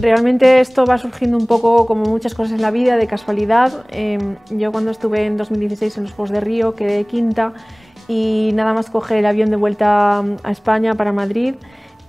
Realmente esto va surgiendo un poco como muchas cosas en la vida, de casualidad. Em, yo cuando estuve en 2016 en los Juegos de Río quedé quinta y nada más coger el avión de vuelta a España para Madrid,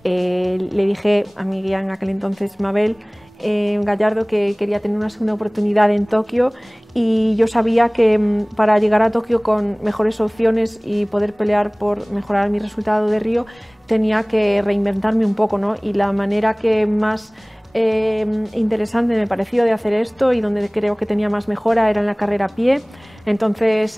eh, le dije a mi guía en aquel entonces, Mabel, eh, Gallardo, que quería tener una segunda oportunidad en Tokio y yo sabía que mm, para llegar a Tokio con mejores opciones y poder pelear por mejorar mi resultado de Río tenía que reinventarme un poco ¿no? y la manera que más eh, interesante me pareció de hacer esto y donde creo que tenía más mejora era en la carrera a pie. Entonces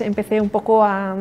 empecé un poco a,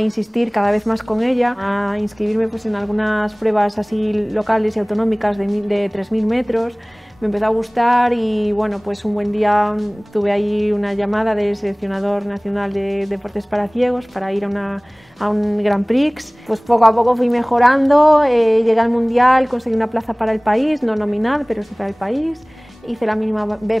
insistir cada vez más con ella, a inscribirme pues, en algunas pruebas así locales y autonómicas de, de 3.000 metros me empezó a gustar y bueno, pues un buen día tuve ahí una llamada del seleccionador nacional de deportes para ciegos para ir a, una, a un Grand Prix. Pues poco a poco fui mejorando, eh, llegué al Mundial, conseguí una plaza para el país, no nominal, pero sí para el país. Hice la mínima B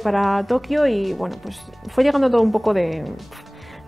para Tokio y bueno, pues fue llegando todo un poco de,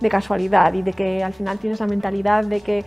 de casualidad y de que al final tienes la mentalidad de que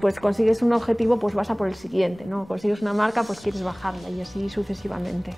pues consigues un objetivo, pues vas a por el siguiente, ¿no? Consigues una marca, pues quieres bajarla y así sucesivamente.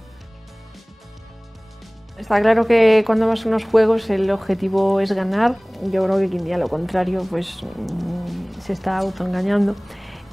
Está claro que cuando vas a unos juegos el objetivo es ganar. Yo creo que quien diga lo contrario pues mm, se está autoengañando.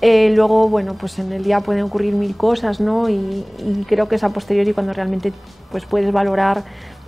Eh, luego, bueno, pues en el día pueden ocurrir mil cosas, ¿no? Y, creo que es a posteriori cuando realmente pues puedes valorar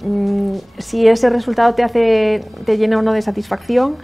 mm, si ese resultado te hace, te llena o no de satisfacción.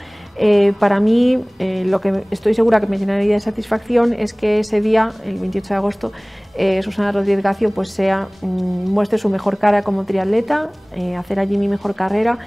Eh, para mí, eh, lo que estoy segura que me llenaría de satisfacción es que ese día, el 28 de agosto, eh, Susana Rodríguez Gacio pues sea, mm, muestre su mejor cara como triatleta, hacer allí mi mejor carrera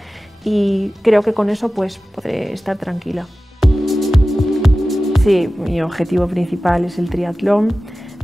y creo que con eso pues podré estar tranquila. Sí, mi objetivo principal es el triatlón.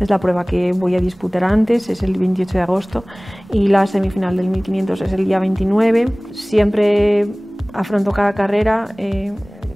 Es la prueba que voy a disputar antes, es el 28 de agosto y la semifinal del 1500 es el día 29. Siempre afronto cada carrera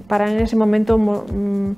para en ese momento mm,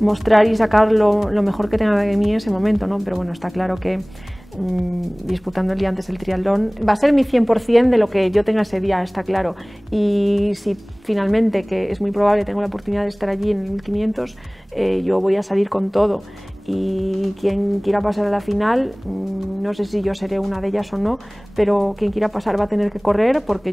mostrar y sacar lo, mejor que tenga de mí en ese momento, ¿no? Pero bueno, está claro que mm, disputando el día antes del triatlón va a ser mi 100% de lo que yo tenga ese día, está claro. Y si finalmente, que es muy probable, tengo la oportunidad de estar allí en el 1500, eh, yo voy a salir con todo. Y quien quiera pasar a la final, mm, no sé si yo seré una de ellas o no, pero quien quiera pasar va a tener que correr porque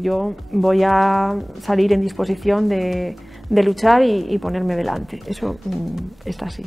yo voy a salir en disposición de, de luchar y, ponerme delante. Eso mm, está así.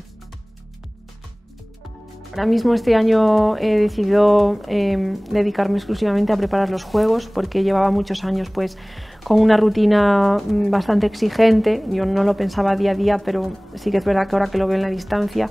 Ahora mismo este año he decidido em, dedicarme exclusivamente a preparar los juegos porque llevaba muchos años pues con una rutina mm, bastante exigente. Yo no lo pensaba día a día, pero sí que es verdad que ahora que lo veo en la distancia,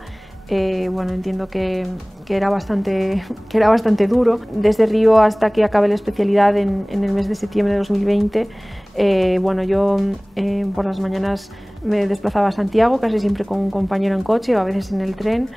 eh, bueno, entiendo que, era bastante, que era bastante duro. Desde Río hasta que acabe la especialidad en, en el mes de septiembre de 2020 eh, bueno, yo eh, por las mañanas me desplazaba a Santiago, casi siempre con un compañero en coche o a veces en el tren.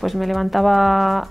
Pues me levantaba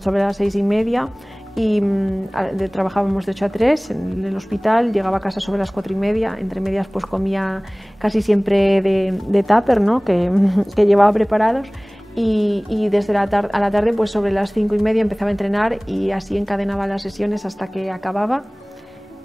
sobre las seis y media y mm, trabajábamos de 8 a 3 en el hospital, llegaba a casa sobre las cuatro y media, entre medias pues comía casi siempre de, de tupper ¿no? que, que llevaba preparados y, desde la a la tarde pues sobre las cinco y media empezaba a entrenar y así encadenaba las sesiones hasta que acababa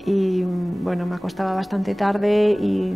y bueno, me acostaba bastante tarde y,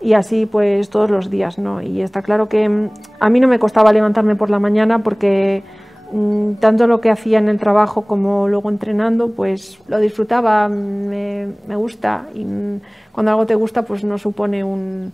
y, así pues todos los días, ¿no? Y está claro que mm, a mí no me costaba levantarme por la mañana porque mm, tanto lo que hacía en el trabajo como luego entrenando, pues lo disfrutaba, me, me gusta y mm, cuando algo te gusta pues no supone un,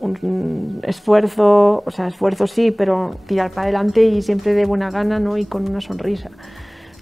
un esfuerzo, o sea, esfuerzo sí, pero tirar para adelante y siempre de buena gana ¿no? y con una sonrisa.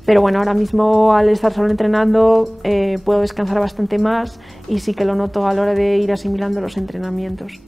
Pero bueno, ahora mismo al estar solo entrenando eh, puedo descansar bastante más y sí que lo noto a la hora de ir asimilando los entrenamientos.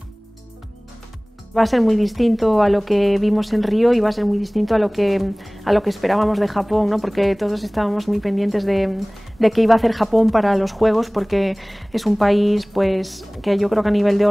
Va a ser muy distinto a lo que vimos en Río y va a ser muy distinto a lo que, a lo que esperábamos de Japón, ¿no? porque todos estábamos muy pendientes de, de qué iba a hacer Japón para los Juegos, porque es un país pues, que yo creo que a nivel de,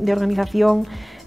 de organización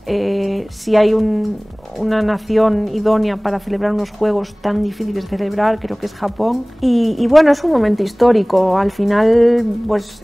eh, si hay una nación idónea para celebrar unos juegos tan difíciles de celebrar, creo que es Japón. Y, bueno, es un momento histórico. Al final, pues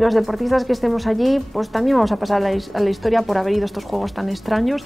los deportistas que estemos allí, pues también vamos a pasar a la, historia por haber ido a estos juegos tan extraños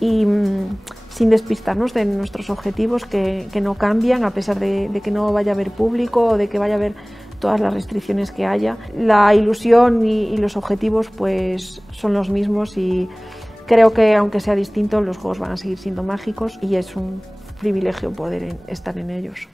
y mm, sin despistarnos de nuestros objetivos que, no cambian a pesar de, que no vaya a haber público o de que vaya a haber todas las restricciones que haya. La ilusión y, y los objetivos pues son los mismos y Creo que aunque sea distinto, los juegos van a seguir siendo mágicos y es un privilegio poder estar en ellos.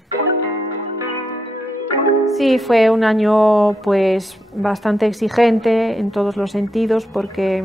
Sí, fue un año pues bastante exigente en todos los sentidos porque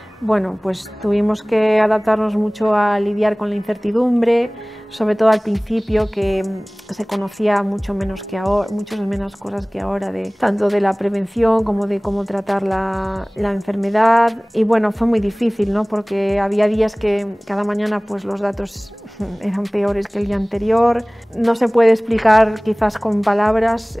bueno, pues tuvimos que adaptarnos mucho a lidiar con la incertidumbre, sobre todo al principio que se conocía mucho menos que ahora, muchas menos cosas que ahora, de, tanto de la prevención como de cómo tratar la, la, enfermedad. Y bueno, fue muy difícil, ¿no? Porque había días que cada mañana pues los datos eran peores que el día anterior. No se puede explicar quizás con palabras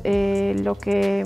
eh, lo que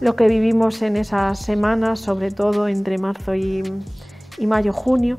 lo que vivimos en esas semanas, sobre todo entre marzo y, mayo-junio.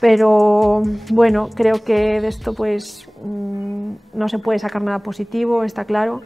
Pero bueno, creo que de esto pues mm, no se puede sacar nada positivo, está claro,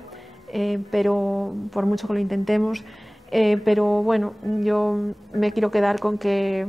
eh, pero por mucho que lo intentemos. Eh, pero bueno, yo me quiero quedar con que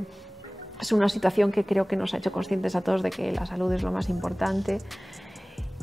es una situación que creo que nos ha hecho conscientes a todos de que la salud es lo más importante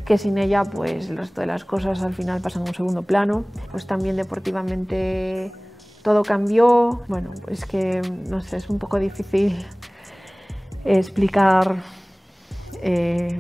que sin ella pues el resto de las cosas al final pasan a un segundo plano. Pues también deportivamente todo cambió. Bueno, es que no sé, es un poco difícil explicar eh,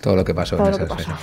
todo lo que pasó. Todo lo que pasó.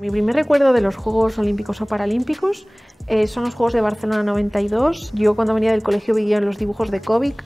Mi primer recuerdo de los Juegos Olímpicos o Paralímpicos eh, son los Juegos de Barcelona 92. Yo cuando venía del colegio veía los dibujos de Kovic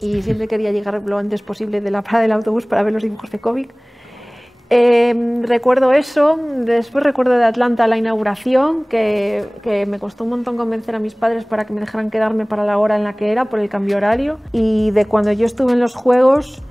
y siempre quería llegar lo antes posible de la parada del autobús para ver los dibujos de Kovic. Em, recuerdo eso, después recuerdo de Atlanta la inauguración, que, que, me costó un montón convencer a mis padres para que me dejaran quedarme para la hora en la que era por el cambio horario. Y de cuando yo estuve en los Juegos,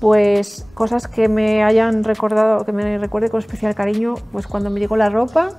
pues cosas que me hayan recordado, que me recuerde con especial cariño, pues cuando me llegó la ropa,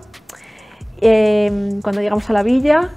em, cuando llegamos a la villa,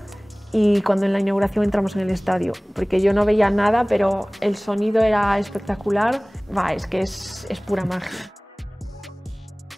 y cuando en la inauguración entramos en el estadio, porque yo no veía nada, pero el sonido era espectacular, va, es que es, es pura magia.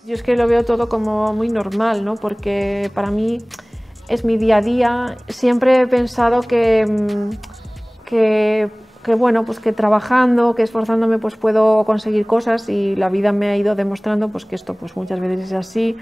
Yo es que lo veo todo como muy normal, ¿no? porque para mí es mi día a día. Siempre he pensado que, mm, que, que, bueno, pues que trabajando, que esforzándome, pues puedo conseguir cosas y la vida me ha ido demostrando pues que esto pues muchas veces es así.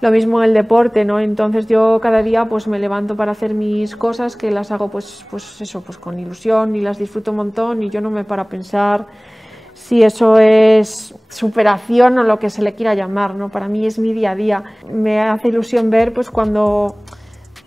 Lo mismo en el deporte, ¿no? Entonces yo cada día pues me levanto para hacer mis cosas, que las hago pues, pues eso, pues con ilusión y las disfruto un montón y yo no me paro a pensar si eso es superación o lo que se le quiera llamar, ¿no? Para mí es mi día a día. Me hace ilusión ver pues cuando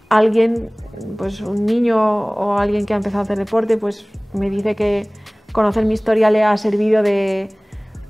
alguien, pues un niño o alguien que ha empezado a hacer deporte, pues me dice que conocer mi historia le ha servido de,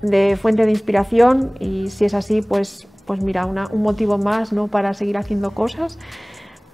de fuente de inspiración y si es así, pues pues mira, un motivo más ¿no? para seguir haciendo cosas.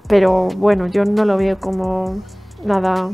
Pero bueno, yo no lo veo como nada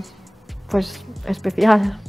pues especial.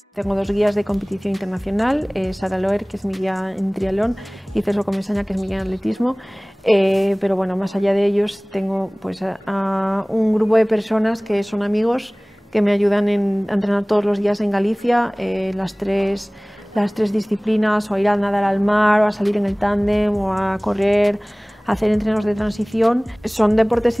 Tengo dos guías de competición internacional, eh, Sara Loer, que es mi guía en triatlón, y César Comesaña, que es mi guía en atletismo. Eh, pero bueno, más allá de ellos, tengo pues a, un grupo de personas que son amigos que me ayudan en, a entrenar todos los días en Galicia, eh, las tres las tres disciplinas, o ir a nadar al mar, o a salir en el tándem, o a correr, hacer entrenos de transición. Son deportes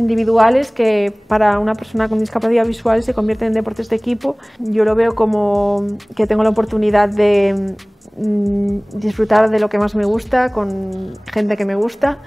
individuales que para una persona con discapacidad visual se convierten en deportes de equipo. Yo lo veo como que tengo la oportunidad de mm, disfrutar de lo que más me gusta, con gente que me gusta,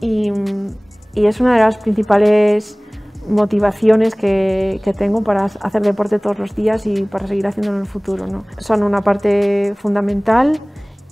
y es una de las principales motivaciones que, que, tengo para hacer deporte todos los días y para seguir haciéndolo en el futuro. ¿no? Son una parte fundamental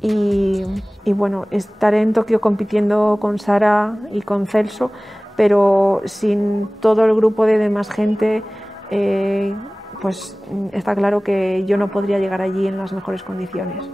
y, y, bueno, estaré en Tokio compitiendo con Sara y con Celso, pero sin todo el grupo de demás gente, eh, pues está claro que yo no podría llegar allí en las mejores condiciones.